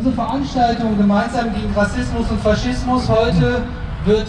Unsere Veranstaltung Gemeinsam gegen Rassismus und Faschismus heute wird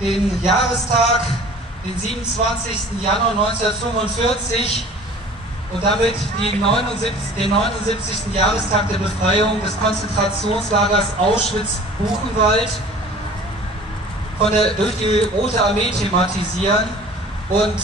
den Jahrestag, den 27. Januar 1945 und damit 79, den 79. Jahrestag der Befreiung des Konzentrationslagers Auschwitz-Buchenwald durch die Rote Armee thematisieren und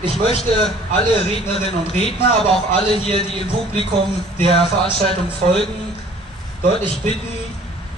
ich möchte alle Rednerinnen und Redner, aber auch alle hier, die im Publikum der Veranstaltung folgen, deutlich bitten,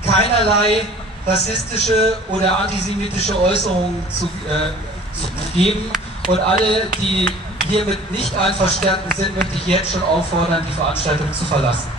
keinerlei rassistische oder antisemitische Äußerungen zu, äh, zu geben. Und alle, die hiermit nicht einverstanden sind, möchte ich jetzt schon auffordern, die Veranstaltung zu verlassen.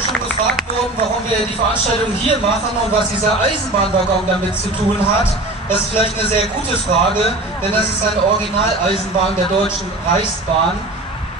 schon gefragt worden, warum wir die Veranstaltung hier machen und was dieser Eisenbahnwaggon damit zu tun hat. Das ist vielleicht eine sehr gute Frage, denn das ist eine Originaleisenbahn der Deutschen Reichsbahn.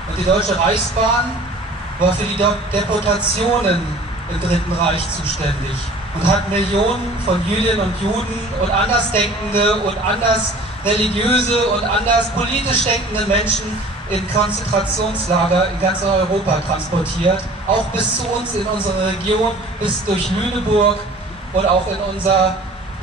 Und die Deutsche Reichsbahn war für die Deportationen im Dritten Reich zuständig und hat Millionen von Jüdinnen und Juden und andersdenkende und anders religiöse und anders politisch denkende Menschen in Konzentrationslager in ganz Europa transportiert, auch bis zu uns in unsere Region, bis durch Lüneburg und auch in unser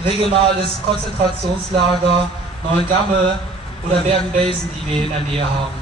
regionales Konzentrationslager Neuengamme oder Bergen-Belsen, die wir in der Nähe haben.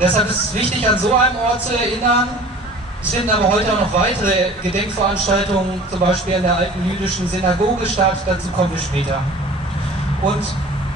Deshalb ist es wichtig, an so einem Ort zu erinnern. Es finden aber heute auch noch weitere Gedenkveranstaltungen, zum Beispiel in der alten jüdischen Synagoge statt. Dazu kommen wir später. Und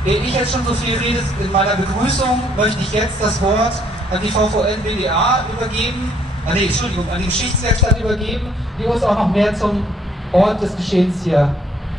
Ehe ich jetzt schon so viel rede in meiner Begrüßung, möchte ich jetzt das Wort an die VVN BDA übergeben, ah, nee, Entschuldigung, an die Geschichtswerkstatt übergeben, die uns auch noch mehr zum Ort des Geschehens hier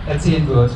erzählen wird.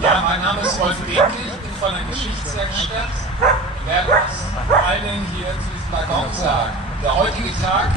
Ja, mein Name ist Wolf Redke, ich bin von der Geschichtswerkstatt werde es vor allen hier zu diesem Waggon sagen. Der heutige Tag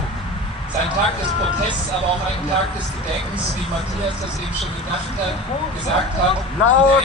ist ein Tag des Protests, aber auch ein Tag des Gedenkens, wie Matthias das eben schon gedacht hat, gesagt hat. Laut,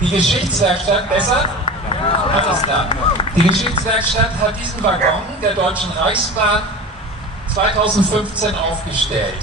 Die Geschichtswerkstatt, besser? Alles klar. Die Geschichtswerkstatt hat diesen Waggon der Deutschen Reichsbahn 2015 aufgestellt.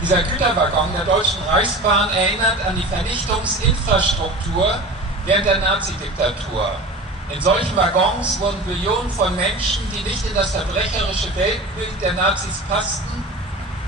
Dieser Güterwaggon der Deutschen Reichsbahn erinnert an die Vernichtungsinfrastruktur während der Nazi-Diktatur. In solchen Waggons wurden Millionen von Menschen, die nicht in das verbrecherische Weltbild der Nazis passten,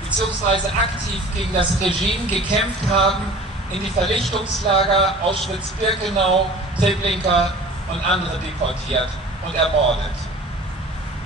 beziehungsweise aktiv gegen das Regime gekämpft haben, in die Vernichtungslager Auschwitz-Birkenau, Treblinka und andere deportiert und ermordet.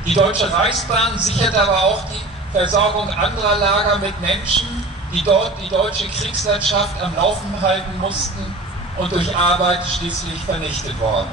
Die Deutsche Reichsbahn sichert aber auch die Versorgung anderer Lager mit Menschen, die dort die deutsche Kriegswirtschaft am Laufen halten mussten und durch Arbeit schließlich vernichtet worden.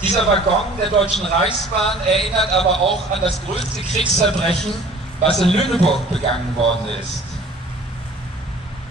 Dieser Waggon der Deutschen Reichsbahn erinnert aber auch an das größte Kriegsverbrechen, was in Lüneburg begangen worden ist.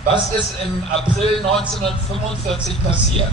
Was ist im April 1945 passiert?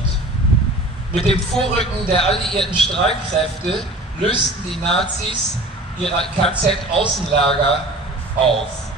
Mit dem Vorrücken der alliierten Streitkräfte lösten die Nazis ihre KZ-Außenlager auf.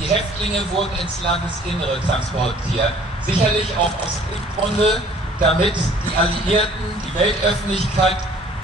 Die Häftlinge wurden ins Landesinnere transportiert. Sicherlich auch aus dem Grunde, damit die Alliierten, die Weltöffentlichkeit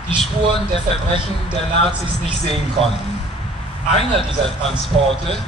die Spuren der Verbrechen der Nazis nicht sehen konnten. Einer dieser Transporte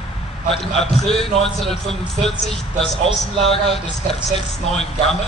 hat im April 1945 das Außenlager des KZ Neuengamme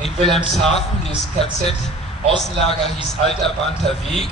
in Wilhelmshaven, dieses KZ-Außenlager hieß Alter Banter Weg,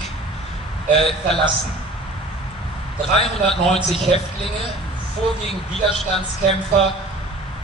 äh, verlassen. 390 Häftlinge, vorwiegend Widerstandskämpfer,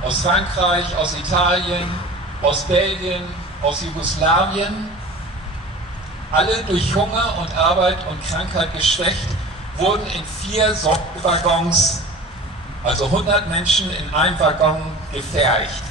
aus Frankreich, aus Italien, aus Belgien, aus Jugoslawien, alle durch Hunger und Arbeit und Krankheit geschwächt, wurden in vier Waggons, also 100 Menschen in einem Waggon, gefercht.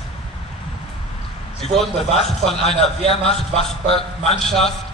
Sie wurden bewacht von einer Wehrmacht-Wachmannschaft,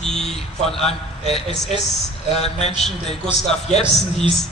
die von einem äh, SS-Menschen, der Gustav Jepsen hieß,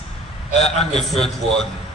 äh, angeführt wurden.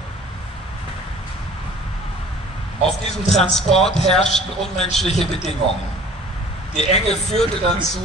Auf diesem Transport herrschten unmenschliche Bedingungen. Die Enge führte dazu,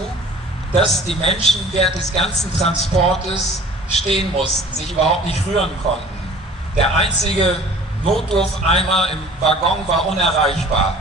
dass die Menschen während des ganzen Transportes stehen mussten, sich überhaupt nicht rühren konnten. Der einzige Notdurfeimer im Waggon war unerreichbar.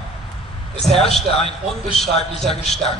Es herrschte ein unbeschreiblicher Gestank.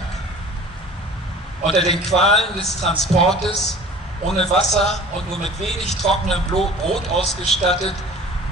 Unter den Qualen des Transportes, ohne Wasser und nur mit wenig trockenem Brot ausgestattet,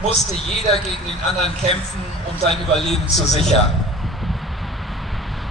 musste jeder gegen den anderen kämpfen, um sein Überleben zu sichern.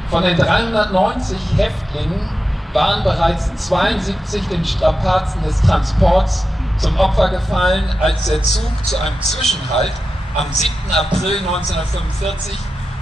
Von den 390 Häftlingen waren bereits 72 den Strapazen des Transports zum Opfer gefallen, als der Zug zu einem Zwischenhalt am 7. April 1945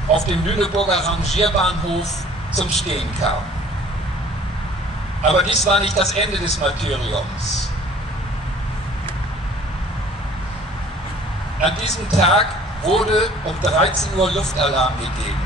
auf dem Lüneburger Rangierbahnhof zum Stehen kam. Aber dies war nicht das Ende des Martyriums. An diesem Tag wurde um 13 Uhr Luftalarm gegeben.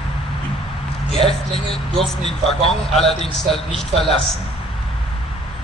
Die Häftlinge durften den Waggon allerdings nicht verlassen.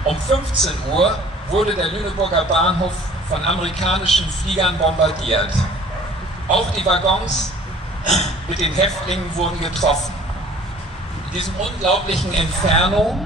Um 15 Uhr wurde der Lüneburger Bahnhof von amerikanischen Fliegern bombardiert. Auch die Waggons mit den Häftlingen wurden getroffen. In diesem unglaublichen Inferno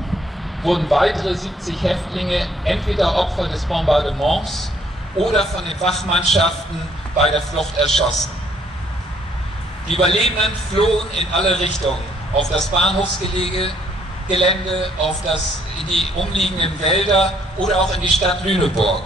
wurden weitere 70 Häftlinge entweder Opfer des Bombardements oder von den Wachmannschaften bei der Flucht erschossen. Die Überlebenden flohen in alle Richtungen, auf das Bahnhofsgelände, auf das, in die umliegenden Wälder oder auch in die Stadt Lüneburg.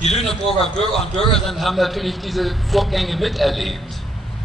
Die Lüneburger Bürger und Bürgerinnen haben natürlich diese Vorgänge miterlebt.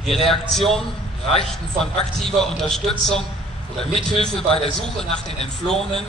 Die Reaktionen reichten von aktiver Unterstützung oder Mithilfe bei der Suche nach den Entflohenen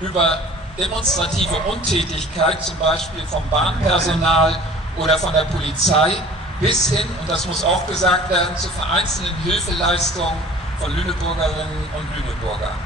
über demonstrative Untätigkeit, zum Beispiel vom Bahnpersonal oder von der Polizei, bis hin, und das muss auch gesagt werden, zu vereinzelten Hilfeleistungen von Lüneburgerinnen und Lüneburgern.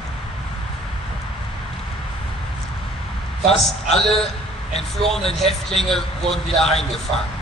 Fast alle entflohenen Häftlinge wurden wieder eingefangen.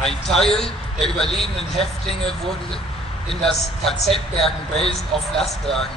Ein Teil der überlebenden Häftlinge wurde in das KZ Bergen-Belsen auf Lastwagen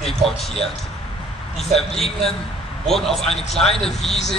deportiert. Die Verbliebenen wurden auf eine kleine Wiese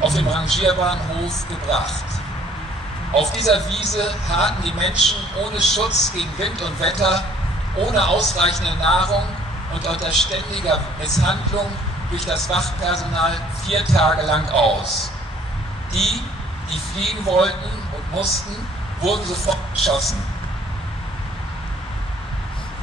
auf dem Rangierbahnhof gebracht. Auf dieser Wiese harten die Menschen ohne Schutz gegen Wind und Wetter, ohne ausreichende Nahrung und unter ständiger Misshandlung durch das Wachpersonal vier Tage lang aus. Die, die fliehen wollten und mussten, wurden sofort geschossen.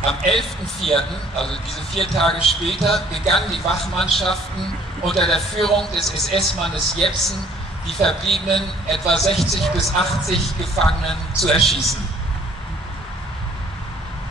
Am 11.04., also diese vier Tage später, begannen die Wachmannschaften unter der Führung des SS-Mannes Jepsen die verbliebenen etwa 60 bis 80 Gefangenen zu erschießen.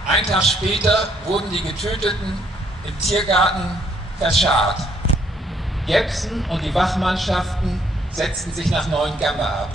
Ein Tag später wurden die Getöteten im Tiergarten verscharrt. Jepsen und die Wachmannschaften setzten sich nach Neuengamme ab.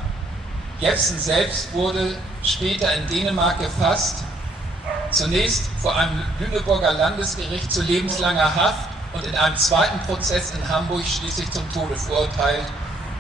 Jepsen selbst wurde später in Dänemark gefasst, zunächst vor einem Lüneburger Landesgericht zu lebenslanger Haft und in einem zweiten Prozess in Hamburg schließlich zum Tode verurteilt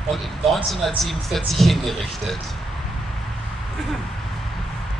und 1947 hingerichtet.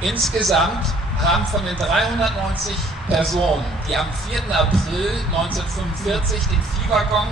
Insgesamt haben von den 390 Personen, die am 4. April 1945 den Viehwaggon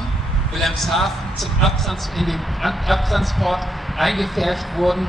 Wilhelmshaven zum Abtrans in den Abtransport eingefärbt wurden,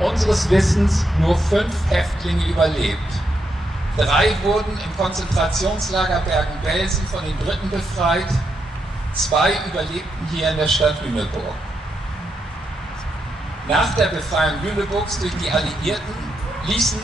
unseres Wissens nur fünf Häftlinge überlebt. Drei wurden im Konzentrationslager Bergen-Belsen von den Briten befreit, zwei überlebten hier in der Stadt Lüneburg. Nach der Befreiung Lüneburgs durch die Alliierten ließen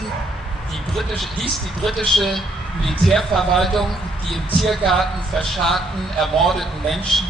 die britische, ließ die britische Militärverwaltung die im Tiergarten verscharrten, ermordeten Menschen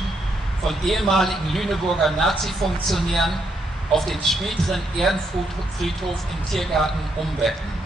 von ehemaligen Lüneburger Nazi-Funktionären auf den späteren Ehrenfriedhof im Tiergarten umbetten.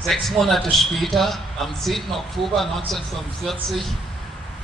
Sechs Monate später, am 10. Oktober 1945,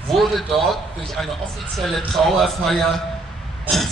wurde dort durch eine offizielle Trauerfeier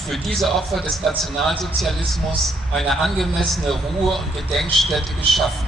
für diese Opfer des Nationalsozialismus eine angemessene Ruhe- und Gedenkstätte geschaffen.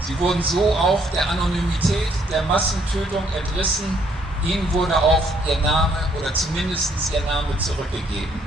Sie wurden so auch der Anonymität der Massentötung entrissen. Ihnen wurde auch ihr Name oder zumindest ihr Name zurückgegeben.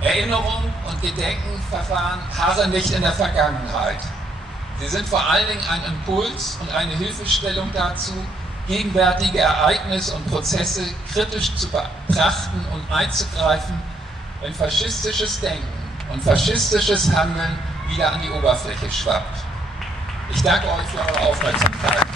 Erinnerung und Gedenkenverfahren harren nicht in der Vergangenheit. Sie sind vor allen Dingen ein Impuls und eine Hilfestellung dazu, gegenwärtige Ereignisse und Prozesse kritisch zu betrachten und einzugreifen, wenn faschistisches Denken und faschistisches Handeln wieder an die Oberfläche schwappt. Ich danke euch für eure Aufmerksamkeit.